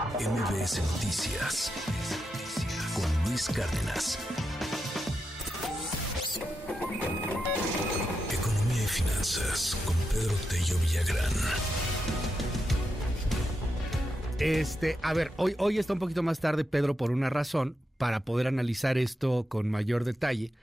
MBS Noticias con Luis Cárdenas. Economía y finanzas con Pedro Tello Villagrán. Este, a ver, hoy, hoy está un poquito más tarde, Pedro, por una razón, para poder analizar esto con mayor detalle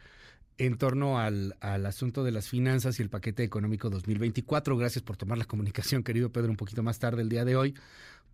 en torno al, al, asunto de las finanzas y el paquete económico 2024. Gracias por tomar la comunicación, querido Pedro, un poquito más tarde el día de hoy,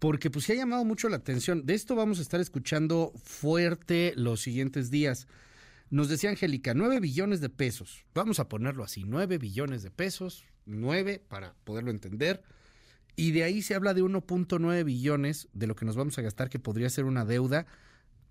porque pues se ha llamado mucho la atención. De esto vamos a estar escuchando fuerte los siguientes días. Nos decía Angélica, 9 billones de pesos. Vamos a ponerlo así, 9 billones de pesos, 9 para poderlo entender. Y de ahí se habla de 1.9 billones de lo que nos vamos a gastar, que podría ser una deuda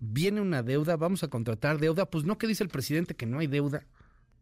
viene una deuda, vamos a contratar deuda, pues no que dice el presidente que no hay deuda.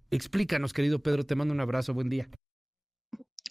Explícanos, querido Pedro, te mando un abrazo, buen día.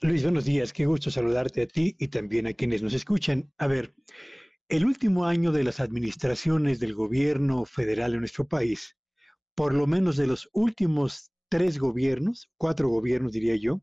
Luis, buenos días, qué gusto saludarte a ti y también a quienes nos escuchan. A ver, el último año de las administraciones del gobierno federal en nuestro país, por lo menos de los últimos tres gobiernos, cuatro gobiernos diría yo,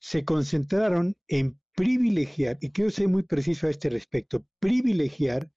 se concentraron en privilegiar, y quiero ser muy preciso a este respecto, privilegiar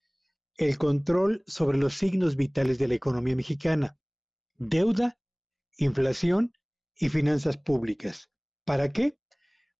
el control sobre los signos vitales de la economía mexicana, deuda, inflación y finanzas públicas. ¿Para qué?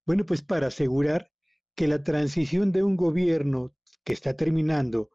Bueno, pues para asegurar que la transición de un gobierno que está terminando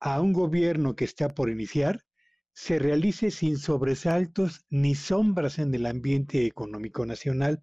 a un gobierno que está por iniciar se realice sin sobresaltos ni sombras en el ambiente económico nacional.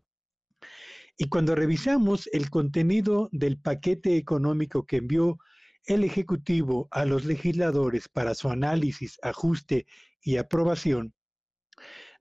Y cuando revisamos el contenido del paquete económico que envió el Ejecutivo a los legisladores para su análisis, ajuste y aprobación,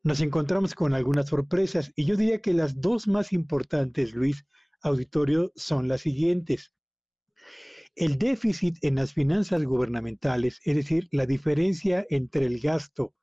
nos encontramos con algunas sorpresas y yo diría que las dos más importantes, Luis Auditorio, son las siguientes. El déficit en las finanzas gubernamentales, es decir, la diferencia entre el gasto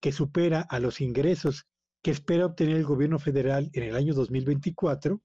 que supera a los ingresos que espera obtener el gobierno federal en el año 2024,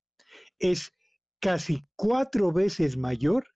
es casi cuatro veces mayor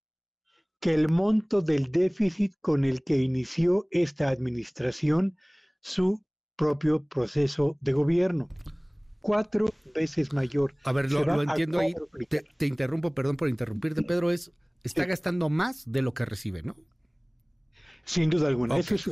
que el monto del déficit con el que inició esta administración su propio proceso de gobierno. Cuatro veces mayor. A ver, lo, entiendo ahí. Te, interrumpo, perdón por interrumpirte, Pedro. Es, está gastando más de lo que recibe, ¿no? Sin duda alguna. Eso es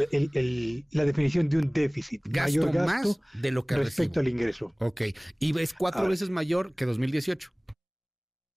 la definición de un déficit. Gasto, más de lo que respecto al ingreso. Ok. Y es cuatro veces mayor que 2018.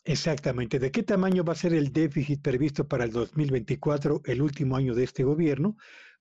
Exactamente. ¿De qué tamaño va a ser el déficit previsto para el 2024, el último año de este gobierno?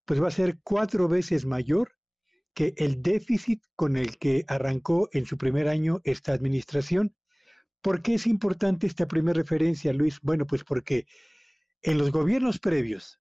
Pues va a ser cuatro veces mayor que el déficit con el que arrancó en su primer año esta administración. ¿Por qué es importante esta primera referencia, Luis? Bueno, pues porque en los gobiernos previos,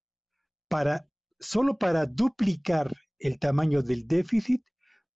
para, solo para duplicar el tamaño del déficit,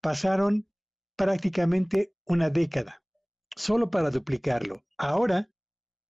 pasaron prácticamente una década solo para duplicarlo. Ahora,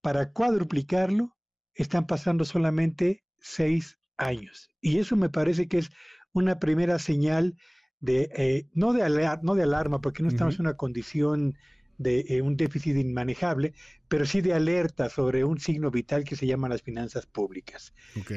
para cuadruplicarlo, están pasando solamente seis años. Y eso me parece que es una primera señal de, eh, no, de no de alarma, porque no estamos en una condición de eh, un déficit inmanejable, pero sí de alerta sobre un signo vital que se llama las finanzas públicas.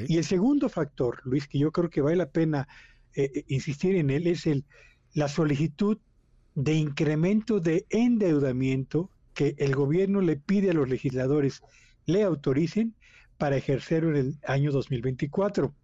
Y el segundo factor, Luis, que yo creo que vale la pena eh, insistir en él, es el, la solicitud de incremento de endeudamiento que el gobierno le pide a los legisladores le autoricen para ejercer en el año 2024.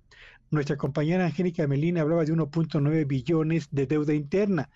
Nuestra compañera Angélica Melina hablaba de 1.9 billones de deuda interna,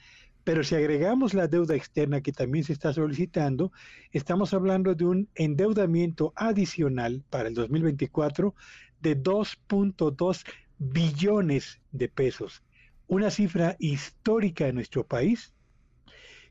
pero si agregamos la deuda externa que también se está solicitando, estamos hablando de un endeudamiento adicional para el 2024 de 2.2 billones de pesos, una cifra histórica en nuestro país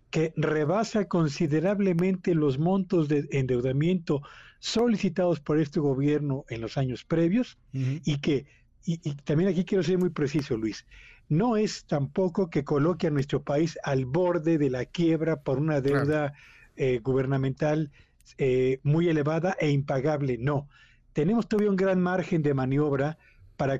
que rebasa considerablemente los montos de endeudamiento solicitados por este gobierno en los años previos y que, y, también aquí quiero ser muy preciso, Luis, no es tampoco que coloque a nuestro país al borde de la quiebra por una deuda eh, gubernamental eh, muy elevada e impagable, no. Tenemos todavía un gran margen de maniobra para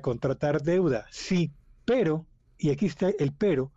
contratar deuda, sí, pero, y aquí está el pero,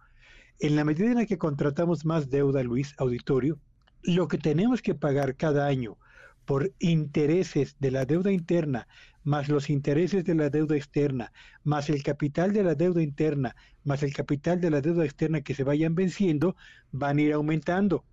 en la medida en la que contratamos más deuda, Luis, auditorio, lo que tenemos que pagar cada año por intereses de la deuda interna, más los intereses de la deuda externa, más el capital de la deuda interna, más el capital de la deuda externa que se vayan venciendo, van a ir aumentando.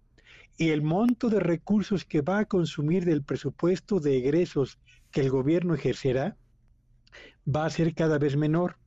Y el monto de recursos que va a consumir del presupuesto de egresos que el gobierno ejercerá va a ser cada vez menor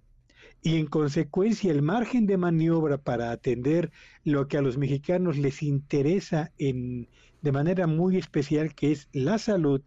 y en consecuencia el margen de maniobra para atender lo que a los mexicanos les interesa en, de manera muy especial, que es la salud,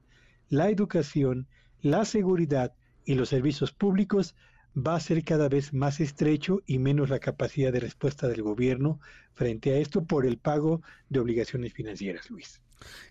la educación, la seguridad y los servicios públicos, va a ser cada vez más estrecho y menos la capacidad de respuesta del gobierno frente a esto por el pago de obligaciones financieras, Luis.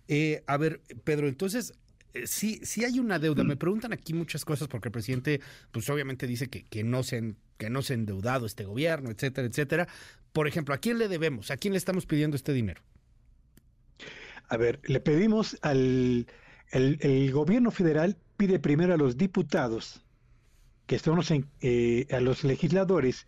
Eh, a ver, Pedro, entonces eh, sí, sí hay una deuda. Me preguntan aquí muchas cosas porque el presidente, pues obviamente dice que, que, no se, que no se ha endeudado este gobierno, etcétera, etcétera. Por ejemplo, ¿a quién le debemos? ¿A quién le estamos pidiendo este dinero? A ver, le pedimos al el, gobierno federal pide primero a los diputados, que son los, eh, a los legisladores,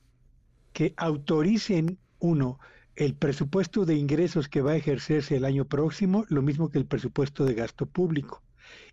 que autoricen uno el presupuesto de ingresos que va a ejercerse el año próximo, lo mismo que el presupuesto de gasto público.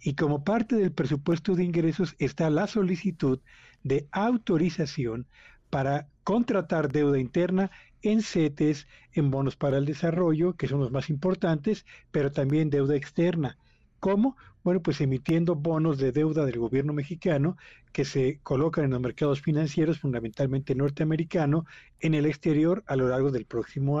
Y como parte del presupuesto de ingresos está la solicitud de autorización para contratar deuda interna en CETES, en bonos para el desarrollo, que son los más importantes, pero también deuda externa. ¿Cómo? Bueno, pues emitiendo bonos de deuda del gobierno mexicano que se colocan en los mercados financieros, fundamentalmente norteamericano, en el exterior a lo largo del próximo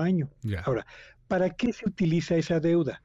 año. Ahora, ¿para qué se utiliza esa deuda?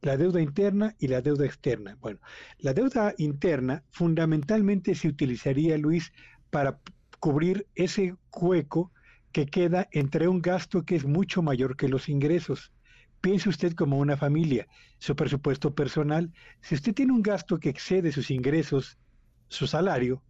la deuda interna y la deuda externa. Bueno, la deuda interna fundamentalmente se utilizaría, Luis, para cubrir ese hueco que queda entre un gasto que es mucho mayor que los ingresos. Piense usted como una familia, su presupuesto personal. Si usted tiene un gasto que excede sus ingresos, su salario,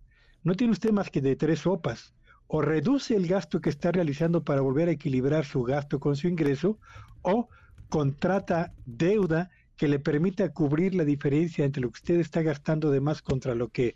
no tiene usted más que de tres sopas. O reduce el gasto que está realizando para volver a equilibrar su gasto con su ingreso, o contrata deuda que le permita cubrir la diferencia entre lo que usted está gastando de más contra lo que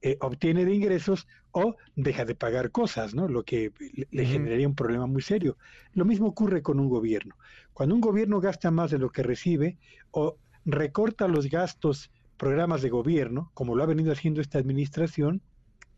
eh, obtiene de ingresos o deja de pagar cosas, ¿no? Lo que le, generaría un problema muy serio. Lo mismo ocurre con un gobierno. Cuando un gobierno gasta más de lo que recibe o recorta los gastos, programas de gobierno, como lo ha venido haciendo esta administración,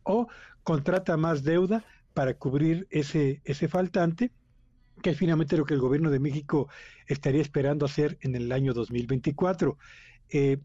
o contrata más deuda para cubrir ese, ese faltante, que es finalmente lo que el gobierno de México estaría esperando hacer en el año 2024. Eh,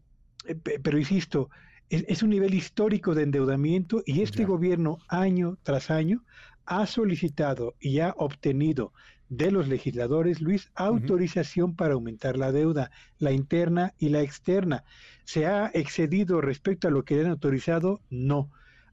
eh, pero insisto, es, un nivel histórico de endeudamiento y este gobierno año tras año ha solicitado y ha obtenido de los legisladores, Luis, autorización para aumentar la deuda, la interna y la externa. ¿Se ha excedido respecto a lo que le han autorizado? No.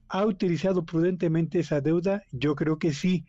¿Ha utilizado prudentemente esa deuda? Yo creo que sí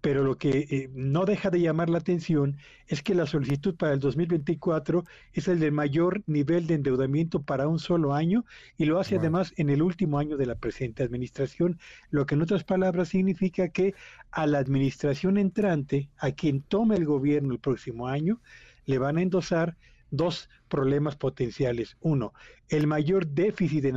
pero lo que eh, no deja de llamar la atención es que la solicitud para el 2024 es el de mayor nivel de endeudamiento para un solo año y lo hace además en el último año de la presente administración, lo que en otras palabras significa que a la administración entrante, a quien tome el gobierno el próximo año, le van a endosar dos problemas potenciales. Uno, el mayor déficit en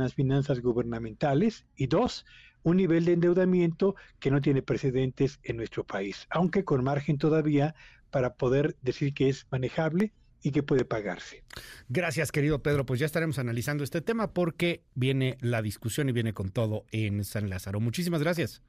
las finanzas gubernamentales y dos, un nivel de endeudamiento que no tiene precedentes en nuestro país, aunque con margen todavía para poder decir que es manejable y que puede pagarse. Gracias, querido Pedro. Pues ya estaremos analizando este tema porque viene la discusión y viene con todo en San Lázaro. Muchísimas gracias.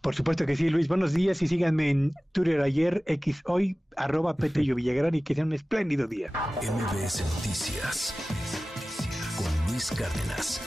Por supuesto que sí, Luis. Buenos días y síganme en Twitter ayer, X hoy, arroba Petello Villagrán y que sea un espléndido día. MBS Noticias con Luis Cárdenas.